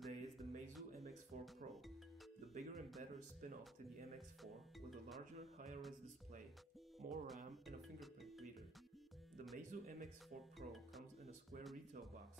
today is the Meizu MX4 Pro, the bigger and better spin-off to the MX4 with a larger, higher-res display, more RAM and a fingerprint reader. The Meizu MX4 Pro comes in a square retail box.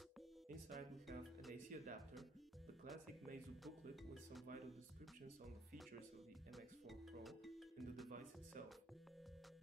Inside we have an AC adapter, the classic Meizu booklet with some vital descriptions on the features of the MX4 Pro and the device itself.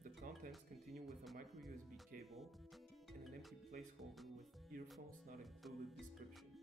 The contents continue with a micro USB cable and an empty placeholder with earphones not included description.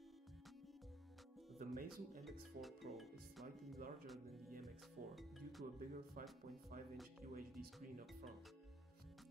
The Meizu MX4 Pro is slightly larger than the MX4 due to a bigger 5.5 inch QHD screen up front.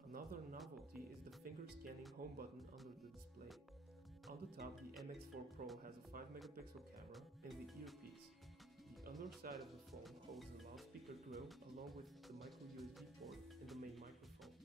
Another novelty is the finger scanning home button under the display. On the top, the MX4 Pro has a 5 megapixel camera and the earpiece. The underside of the phone holds a loudspeaker grill along with the micro USB port and the main microphone.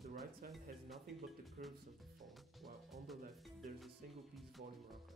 The right side has nothing but the curves of the phone, while on the left there's a single piece volume rocker.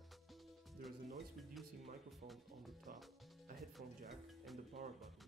There is a noise reducing microphone on the top, a headphone jack and the power button.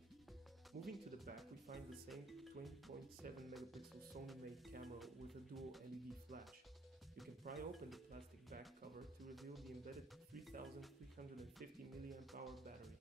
Moving to the back, we find the same 20.7 megapixel Sony made camera with a dual LED flash. You can pry open the plastic back cover to reveal the embedded 3350 mAh battery.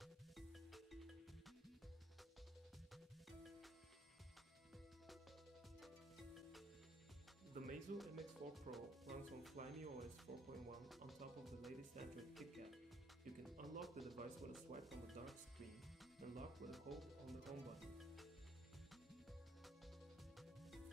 The Meizu MX4 Pro runs on Flyme OS 4.1 on top of latest KitKat. You can unlock the device with a swipe on the dark screen and lock with a hold on the home button.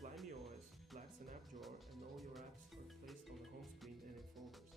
Flyme OS lacks an app drawer and all your apps are placed on the home screen and in folders.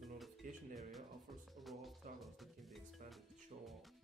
The notification area offers a row of toggles that can be expanded to show all.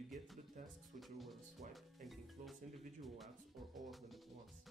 You get to the task switcher with a swipe and can close individual apps or all of them at once.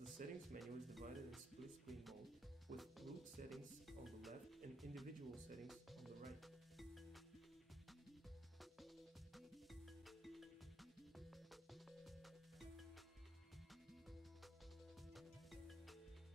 The settings menu is divided in split screen mode with root settings on the left and individual settings on the right.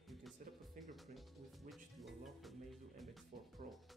You can set up a fingerprint with which to unlock the Meizu MX4 Pro.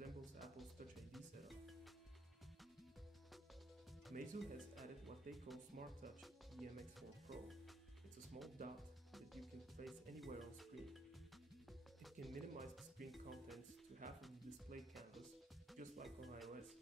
Resembles Apple's Touch ID setup. Meizu has added what they call Smart Touch to the MX4 Pro. It's a small dot that you can place anywhere on screen. It can minimize the screen contents to half of the display canvas, just like on iOS.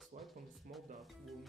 A swipe on the small dot will